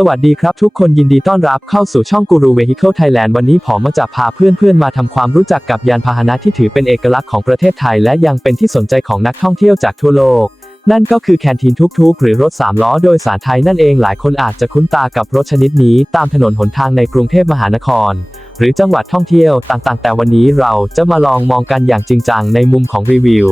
สวัสดีครับทุกคนยินดีต้อนรับเข้าสู่ช่องกูรู Vehicle Thailand วันนี้ผมมาจะพาเพื่อนๆมาทำความรู้จักกับยานพาหนะที่ถือเป็นเอกลักษณ์ของประเทศไทย และยังเป็นที่สนใจของนักท่องเที่ยวจากทั่วโลก นั่นก็คือแคนทีนทุกๆ หรือรถ3ล้อโดยสารไทยนั่นเองหลายคนอาจจะคุ้นตากับรถชนิดนี้ตามถนนหนทางในกรุงเทพมหานคร หรือจังหวัดท่องเที่ยวต่างๆ แต่วันนี้เราจะมาลองมองกันอย่างจริงจังในมุมของรีวิว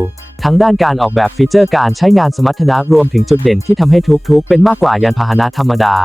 ทั้งด้านการออกแบบฟีเจอร์การใช้งานสมรรถนะรวมถึงจุดเด่นที่ทำให้ทุกๆ เป็นมากกว่ายานพาหนะธรรมดา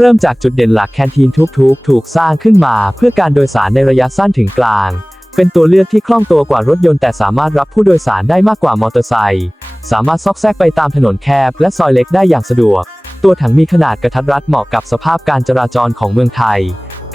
เริ่มจากจุดเด่นหลักแคนทีนทุกๆ ถูกสร้างขึ้นมาเพื่อการโดยสารในระยะสั้นถึงกลาง เป็นตัวเลือกที่คล่องตัวกว่ารถยนต์แต่สามารถรับผู้โดยสารได้มากกว่ามอเตอร์ไซค์สามารถซอกแซกไปตามถนนแคบและซอยเล็กได้อย่างสะดวก ตัวถังมีขนาดกระทัดรัดเหมาะกับสภาพการจราจรของเมืองไทย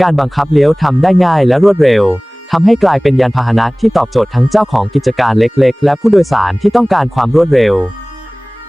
การบังคับเลี้ยวทำได้ง่ายและรวดเร็วทำให้กลายเป็นยานพาหนะที่ตอบโจทย์ทั้งเจ้าของกิจการเล็กๆ และผู้โดยสารที่ต้องการความรวดเร็ว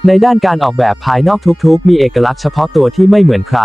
ในด้านการออกแบบภายนอกทุกๆ มีเอกลักษณ์เฉพาะตัวที่ไม่เหมือนใคร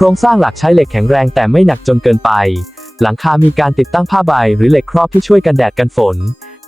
โครงสร้างหลักใช้เหล็กแข็งแรงแต่ไม่หนักจนเกินไป หลังคามีการติดตั้งผ้าใบหรือเหล็กครอบที่ช่วยกันแดดกันฝน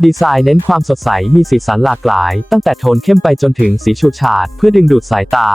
ดีไซน์เน้นความสดใสมีสีสันหลากหลาย ตั้งแต่โทนเข้มไปจนถึงสีฉูดฉาดเพื่อดึงดูดสายตา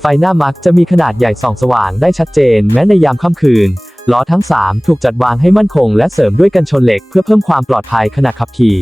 ไฟหน้ามักจะมีขนาดใหญ่ส่องสว่างได้ชัดเจน แม้ในยามค่ำคืนล้อทั้ง 3 ถูกจัดวางให้มั่นคง และเสริมด้วยกันชนเหล็กเพื่อเพิ่มความปลอดภัยขณะขับขี่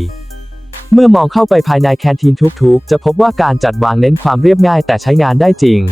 เมื่อมองเข้าไปภายในแคนทีนทุกๆ จะพบว่าการจัดวางเน้นความเรียบง่ายแต่ใช้งานได้จริง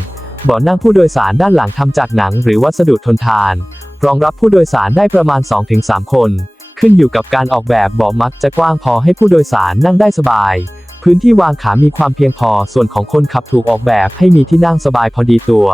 เบาะนั่งผู้โดยสารด้านหลังทำจากหนังหรือวัสดุทนทาน รองรับผู้โดยสารได้ประมาณ 2-3 คน ขึ้นอยู่กับการออกแบบเบาะมักจะกว้างพอให้ผู้โดยสารนั่งได้สบาย พื้นที่วางขามีความเพียงพอส่วนของคนขับถูกออกแบบให้มีที่นั่งสบายพอดีตัว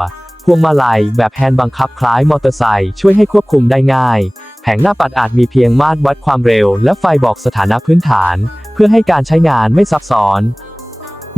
พวงมาลัยแบบแฮนด์บังคับคล้ายมอเตอร์ไซค์ช่วยให้ควบคุมได้ง่าย แผงหน้าปัดอาจมีเพียงมาตรวัดความเร็ว และไฟบอกสถานะพื้นฐาน เพื่อให้การใช้งานไม่ซับซ้อน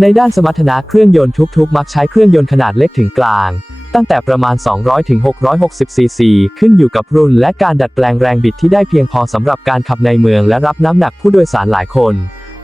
ในด้านสมรรถนะเครื่องยนต์ทุกๆ มักใช้เครื่องยนต์ขนาดเล็กถึงกลาง ตั้งแต่ประมาณ 200 ถึง 660 ซีซี ขึ้นอยู่กับรุ่นและการดัดแปลงแรงบิดที่ได้เพียงพอสำหรับการขับในเมืองและรับน้ำหนักผู้โดยสารหลายคน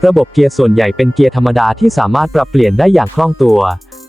ระบบเกียร์ส่วนใหญ่เป็นเกียร์ธรรมดาที่สามารถปรับเปลี่ยนได้อย่างคล่องตัว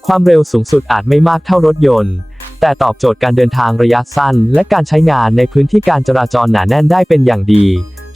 ความเร็วสูงสุดอาจไม่มากเท่ารถยนต์ แต่ตอบโจทย์การเดินทางระยะสั้น และการใช้งานในพื้นที่การจราจรหนาแน่นได้เป็นอย่างดี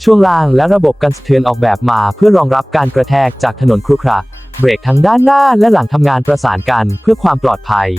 ช่วงล่างและระบบกันสะเทือนออกแบบมาเพื่อรองรับการกระแทกจากถนนครุขระ เบรกทั้งด้านหน้าและหลังทำงานประสานกันเพื่อความปลอดภัย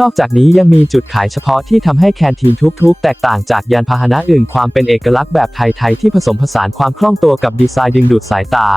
นอกจากนี้ยังมีจุดขายเฉพาะที่ทำให้แคนทีนทุกๆ แตกต่างจากยานพาหนะอื่นความเป็นเอกลักษณ์แบบไทยๆที่ผสมผสานความคล่องตัวกับดีไซน์ดึงดูดสายตา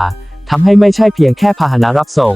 ทำให้ไม่ใช่เพียงแค่พาหนะรับส่ง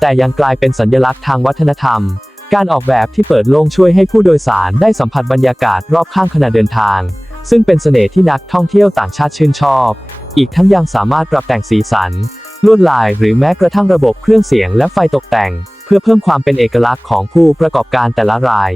แต่ยังกลายเป็นสัญลักษณ์ทางวัฒนธรรม การออกแบบที่เปิดโล่งช่วยให้ผู้โดยสารได้สัมผัสบรรยากาศรอบข้างขณะเดินทาง ซึ่งเป็นเสน่ห์ที่นักท่องเที่ยวต่างชาติชื่นชอบ อีกทั้งยังสามารถปรับแต่งสีสัน ลวดลายหรือแม้กระทั่งระบบเครื่องเสียงและไฟตกแต่ง เพื่อเพิ่มความเป็นเอกลักษณ์ของผู้ประกอบการแต่ละราย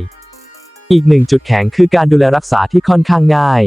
อีกหนึ่งจุดแข็งคือการดูแลรักษาที่ค่อนข้างง่าย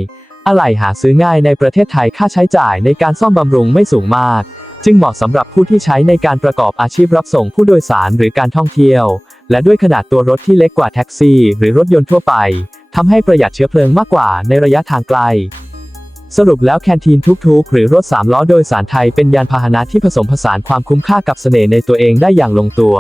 อะไหล่หาซื้อง่ายในประเทศไทยค่าใช้จ่ายในการซ่อมบำรุงไม่สูงมาก จึงเหมาะสำหรับผู้ที่ใช้ในการประกอบอาชีพรับส่งผู้โดยสารหรือการท่องเที่ยว และด้วยขนาดตัวรถที่เล็กกว่าแท็กซี่ หรือรถยนต์ทั่วไปทำให้ประหยัดเชื้อเพลิงมากกว่าในระยะทางไกล สรุปแล้วแคนทีนทุกๆ หรือรถ3ล้อโดยสารไทยเป็นยานพาหนะที่ผสมผสานความคุ้มค่ากับเสน่ห์ในตัวเองได้อย่างลงตัว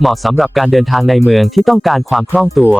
เหมาะสำหรับการเดินทางในเมืองที่ต้องการความคล่องตัว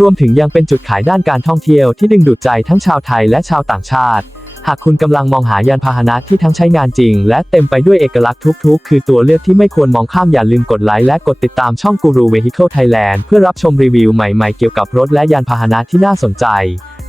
รวมถึงยังเป็นจุดขายด้านการท่องเที่ยวที่ดึงดูดใจทั้งชาวไทยและชาวต่างชาติ หากคุณกำลังมองหายานพาหนะที่ทั้งใช้งานจริง และเต็มไปด้วยเอกลักษณ์ทุกๆ คือตัวเลือกที่ไม่ควรมองข้ามอย่าลืมกดไลค์และกดติดตามช่องกูรู Vehicle Thailand เพื่อรับชมรีวิวใหม่ๆเกี่ยวกับรถและยานพาหนะที่น่าสนใจ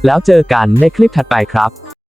แล้วเจอกันในคลิปถัดไปครับ